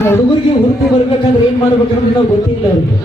ಹುಡುಗರಿಗೆ ಹುರುಪು ಬರ್ಬೇಕಾದ್ರೆ ಏನ್ ಮಾಡ್ಬೇಕಂದ್ರೆ ನಾವು ಗೊತ್ತಿಲ್ಲ ಅವ್ರಿಗೆ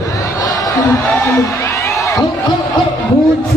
ಔ, ಔ, ಔ, ಭೂತ.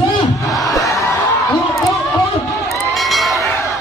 ಔ, ಔ, ಔ.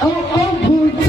ಔ, ಔ, ಭೂತ.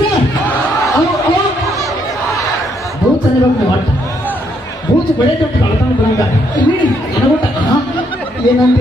ಔ, ಔ. ಭೂತ ಅನ್ಬೇಕು ನೀವು ಒಟ್ಟ ಭೂತ ಬೆಳೆ ತೊಟ್ಟು ಕಳ್ತಾನ ಬಿಡಂಗ ನನಗೊಟ್ಟ ಏನಂತ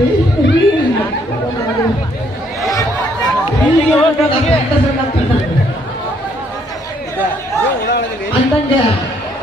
ಅಂದಂಗ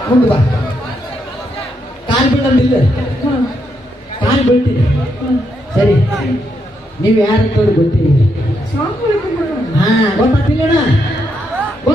ಮುಂದೆ ಬಾ. ಕಾಲು ಬೀಳಂದಿಲ್ಲ ಕಾಲು ಬೀಳ್ತೀನಿ ಸರಿ. ನೀವು ಯಾರಂತ ಗೊತ್ತಿಲ್ಲ. ಹಾ ಗೊತ್ತಾಗ್ತಿಲ್ಲ ಓ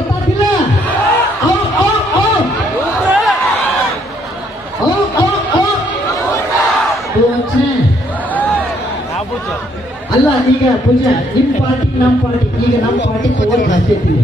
ಅಲ್ಲ ಈಗ ಪೂಜಾ ನಿಮ್ ಪಾರ್ಟಿ ನಮ್ ಪಾರ್ಟಿ. ಈಗ ನಮ್ ಪಾರ್ಟಿ ಪವರ್ ಜಾಸ್ತಿ ಐತಿ.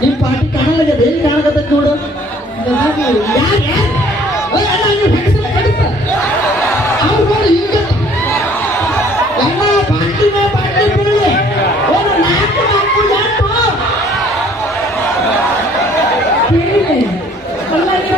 ನಿಮ್ ಪಾರ್ಟಿ ಕಾಣಲಾಗದ ಎಲ್ಲಿ ಕಾಣಕತ್ತ ನೋಡು? ಪಾರ್ಟಿ.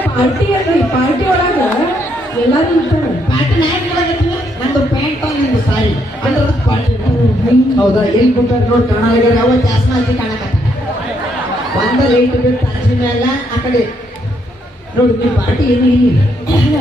ಪಾರ್ಟಿ ಅಲ್ರಿ ಪಾರ್ಟಿ ಒಳಗ ಎಲ್ಲಾರು ಇರ್ತಾರೆ ಪಾರ್ಟಿ ನಾಲ್ಕು ಒಳಗೈತಿ. ನಂದು ಪ್ಯಾಂಟ್ ನಿಂದು ಸಾರಿ ಅಂದ್ರೆ ಪಾರ್ಟಿ. ಹೌದಾ? ಎಲ್ಲಿ ಕುಂತಾರ ನೋಡಿ ಕಾಣಲಾಗ್ಯಾರ ಅವ ಜಾಸ್ತಿ ಹಾಕಿ ಕಾಣಕತ್ತ ಒಂದ ಲೈಟ್ ಬಿಟ್ಟು ಹಚ್ಚಿ ಮೇಲೆ ಆ ಕಡೆ ನೋಡಿ ನಿಮ್ಮ ಪಾರ್ಟಿ ಏನು ಇಲ್ಲ?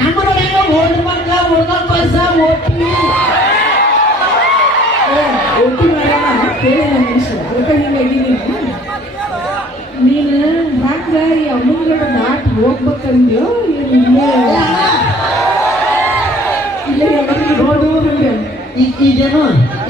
ನಮ್ಮೂರಾಗ ಹೆಂಗ ಓಡ್ ಮಕ್ಕ ಓದ ಪೈಸ ಓದ್ತೀವಿ ಓಟಿ ಮಾಡ್ಯಾನ ಕೇಳಿ ಮನುಷ್ಯ. ಅದಕ್ಕೆ ಹಿಂಗಾಗಿದ್ದೀನಿ ನೀನು ಹ್ಯಾಂಗ ಈ ಅಮ್ಮಂಗಡ ದಾಟಿ ಹೋಗ್ಬೇಕಂದ್ಯೋ ಹಂಗೆ ಈಗೇನು,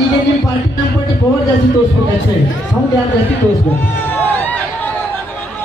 ಈಗ ನಿಮ್ಮ ಪಾರ್ಟಿ ನಮ್ಮ ಪಾರ್ಟಿ ಪವರ್ ಜಾಸ್ತಿ ತೋರಿಸ್ಬೇಕು ಅಷ್ಟೇ ಸೌಂಡ್ ಯಾರು ಜಾಸ್ತಿ ತೋರಿಸ್ಬೇಕು?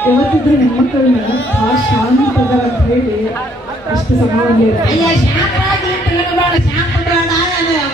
ಯಾವತ್ತಿದ್ರು ಹೆಣ್ಮಕ್ಳನ್ನ ಆ ಶಾಂತ ಅದಾರ ಅಂತ ಹೇಳಿ ಅಷ್ಟು ಸಮಾಧಾನ ಅಯ್ಯ ಶಾಂತರಾಗಿ ಬೇಡ ಶಾಂತ ಬೇಡ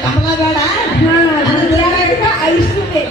ಕಮಲ ಬೇಡ. ಐಶ್ವರ್ಯ.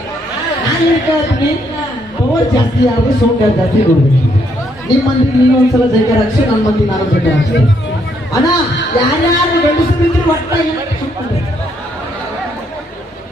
ನಾನು ಹೇಳ್ತಾ ಇದ್ದೀನಿ ಪವರ್ ಜಾಸ್ತಿ ಸೌಂಡ್ ಯಾರು ಜಾಸ್ತಿ ನೋಡ್ಬೇಕು ನಿಮ್ಮ ಮಂದಿ ನೀನು ಒಂದ್ಸಲ ಜೈಕಾರ ಹಾಕ್ಸು ನನ್ನ ಮಂದಿ ನಾನು ಜೈಕಾರ ಹಾಕ್ಸು. ಅಣ್ಣ ಯಾರ್ಯಾರು ಗಂಡಸರು ಇದ್ರು ಒಟ್ಟ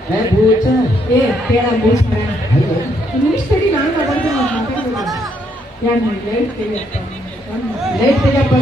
ಏ ಭೂಚ. ಏ ಕೇಳ ಅಯ್ಯೋ ಇಂಗ್ಲಿಷ್ ತಡಿ ನಾನು ಮಾತಾಡ್ತೀನಿ ಯಾರು ಲೈಟ್ ತೆಗಿ ಲೈಟ್ ತೆಗಿಯಪ್ಪ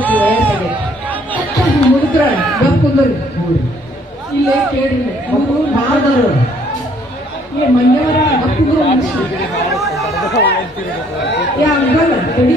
ಅವರು. ಏ ಕುಂದ್ರು ಮನುಷ್ಯ. ಯಾ ಅಂಕಲ್ ತಡಿ.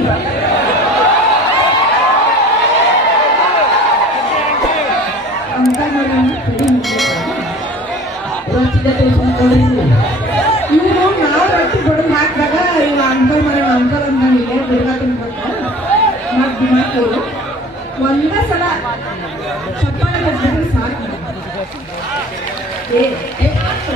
ಅಂಕಲ್ ಮಾಡಿ ತಡಿ ಇವರು ನಾವು ರೊಟ್ಟಿ ಹಾಕಿದಾಗ ಇವ ಅಂಕಲ್ ಮನೆ ಅಂಕಲ್ ಅಂತ ಮತ್ ದಿನಾಕರು ಒಂದೇ ಸಲ ಚಪ್ಪಾಳೆ ಹಚ್ಚಿದ್ರೆ ಸಾಕು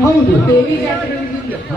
ಹೌದು. ದೇವಿ ಜಾತ್ರೆ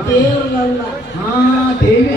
ದೇವ್ರಲ್ಲ ಹಾ ದೇವಿ.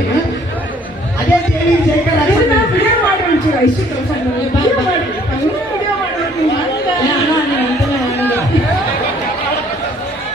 ಅದೇ ದೇವಿ ಶೇಖರ ವಿಡಿಯೋ ಮಾಡಿ ಒಂಚೂರು ಐಶು ಕೆಲಸ ವಿಡಿಯೋ ಮಾಡಿ ವಿಡಿಯೋ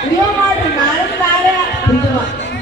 ವಿಡಿಯೋ ಮಾಡಿ ನಾಳೆ ನಾಳೆ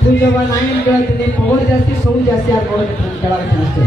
ಪೂಜವ ನಾ ಏನ್ ಕೇಳ್ತೀನಿ? ಪವರ್ ಜಾಸ್ತಿ ಸೌಂಡ್ ಜಾಸ್ತಿ ಆಗ್ಬೋದು ಕೇಳಕ್ಕೆ ಅಷ್ಟೇ.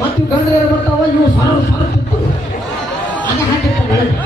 ಮತ್ತೆ ಇವು ಗಂಡರು ಬರ್ತಾವ ಇವು ಸರ ಸರ ತಿಂತು ಅದ ಹಾಕಿರ್ತಾವ ಬೆಳಗ್ಗೆ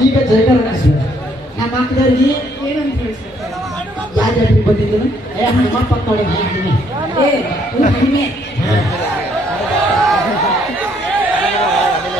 ಈಗ ಜೈಕಾರ ನಡೆಸಿದ ನಮ್ಮ ಹಾಕಿದವ್ರಿಗೆ ಏನಂತ ಹೇಳ್ತಾರೆ ಯಾವ ಜಾತ್ರೆಗೆ ಬಂದಿದ್ದೀನಿ ಏ ಹನುಮಪ್ಪ ನೋಡಿ ಹಾಕಿದ್ದೀನಿ ಏ ಇದು ಕಡಿಮೆ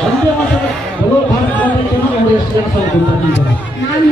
ಒಂದೇ ಮಾಸದ ಚಲೋ ಭಾರತ ಮಾತಾಡ್ತೀವಿ ನೋಡಿ ಎಷ್ಟು ಜನ ಸ್ವಲ್ಪ ಬಂದಿದ್ದಾರೆ ನಾನು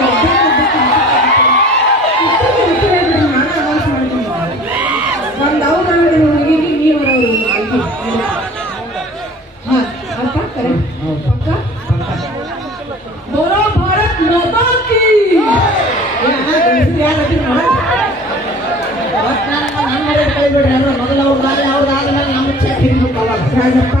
pintu tolong. Jangan lupa.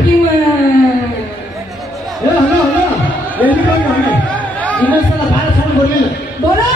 Iwa. Hello, hello, hello. Ini kau mana? Ini salah bahasa boleh. Boleh.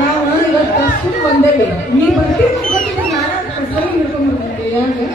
ನಾವು ಇವತ್ತು ಅಷ್ಟು ಒಂದೇ ನೀ ಬರ್ತೀವಿ ನಾನು ಕಸರಿ ಹಿಡ್ಕೊಂಡು ಬರ್ತೀನಿ ಯಾಕೆ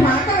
ಮಾತಾಡ